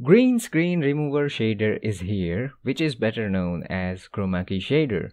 Green Screen Remover shader is here, which is better known as Chroma Key shader.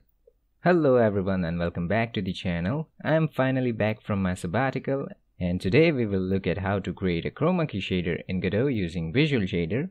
Hello everyone and welcome back to the channel. I am finally back from my sabbatical and today we will look at how to create a chroma key shader in Godot using Visual Shader.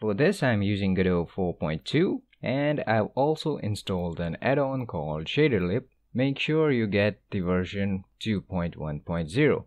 For this I am using Godot 4.2 and I've also installed an add-on called ShaderLib. Make sure you get the version 2.1.0.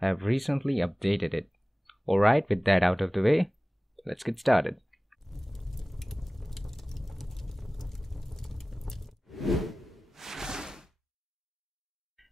I've recently updated it. Alright, with that out of the way, let's get started.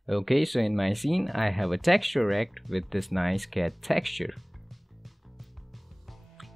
Okay, so in my scene, I have a texture rect with this nice cat texture.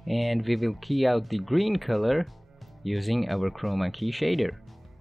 And we will key out the green color using our chroma key shader.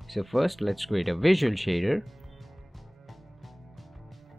So first, let's create a visual shader.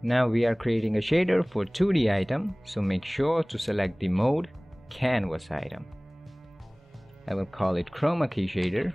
Now we are creating a shader for 2D item, so make sure to select the mode canvas item. I will call it chroma key shader.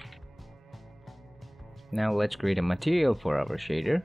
Now let's create a material for our shader.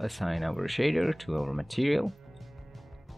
assign our shader to our material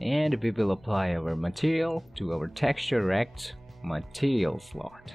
and we will apply our material to our texture rect material slot.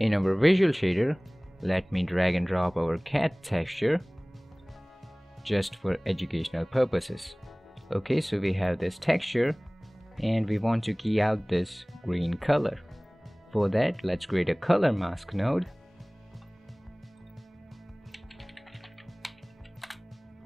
In our visual shader, let me drag and drop our cat texture just for educational purposes. Okay, so we have this texture and we want to key out this green color. For that, let's create a color mask node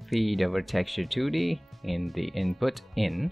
feed our texture 2D in the input in.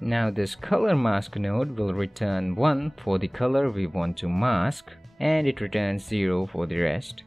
Now this color mask node will return 1 for the color we want to mask and it returns 0 for the rest.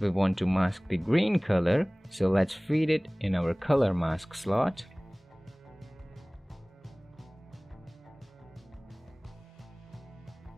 We want to mask the green color so let's feed it in our color mask slot.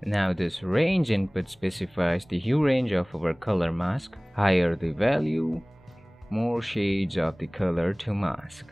Now this range input specifies the hue range of our color mask. Higher the value, more shades of the color to mask.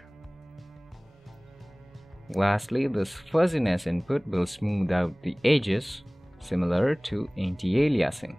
Lastly, this fuzziness input will smooth out the edges similar to anti-aliasing.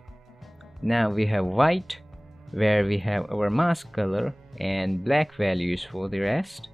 Now we have white where we have our mask color and black values for the rest.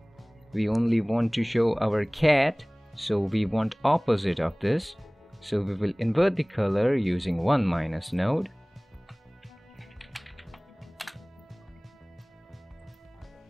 We only want to show our cat so we want opposite of this. So we will invert the color using 1 minus node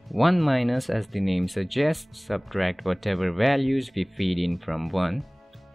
1 minus as the name suggests subtract whatever values we feed in from 1.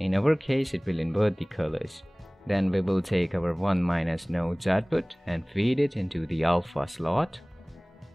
In our case it will invert the colors. Then we will take our 1 minus node's output and feed it into the alpha slot.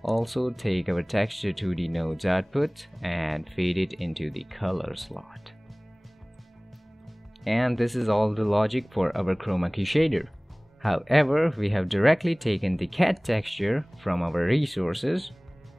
Also take our texture 2D node's output and feed it into the color slot. And this is all the logic for our chroma key shader. However, we have directly taken the cat texture from our resources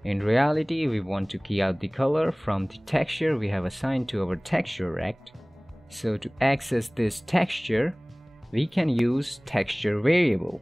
in reality, we want to key out the color from the texture we have assigned to our texture rect. So to access this texture, we can use texture variable.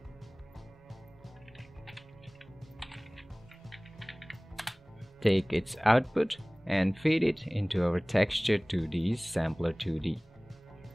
Take its output and feed it into our texture 2D sampler 2D.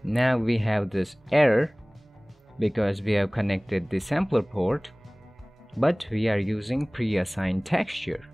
Now we have this error because we have connected the sampler port but we are using pre-assigned texture.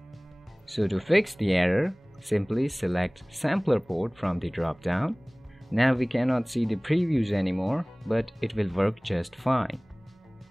So to fix the error, simply select sampler port from the drop-down. Now we cannot see the previews anymore, but it will work just fine.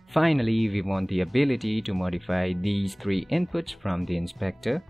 Finally, we want the ability to modify these three inputs from the inspector.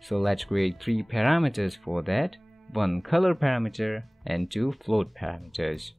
So let's create three parameters for that, one color parameter and two float parameters.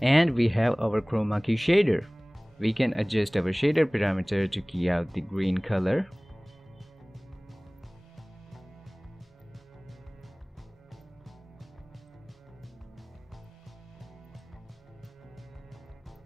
And we have our chroma key shader. We can adjust our shader parameter to key out the green color.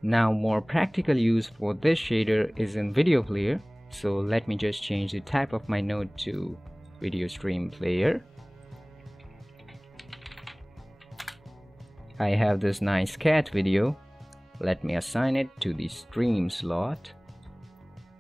Now more practical use for this shader is in video player. So let me just change the type of my node to video stream player I have this nice cat video. Let me assign it to the stream slot.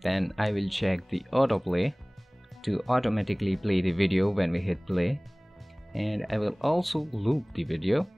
then I will check the autoplay to automatically play the video when we hit play. And I will also loop the video.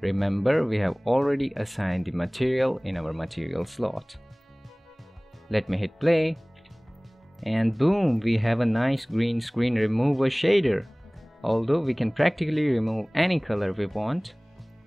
Remember we have already assigned the material in our material slot. Let me hit play. And boom we have a nice green screen remover shader. Although we can practically remove any color we want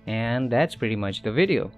and that's pretty much the video.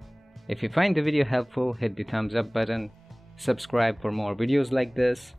If you find the video helpful hit the thumbs up button subscribe for more videos like this.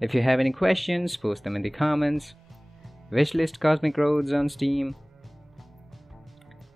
If you have any questions post them in the comments. Wishlist cosmic roads on steam.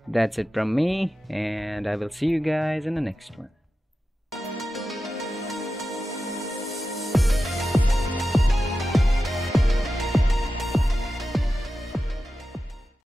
That's it from me and i will see you guys in the next one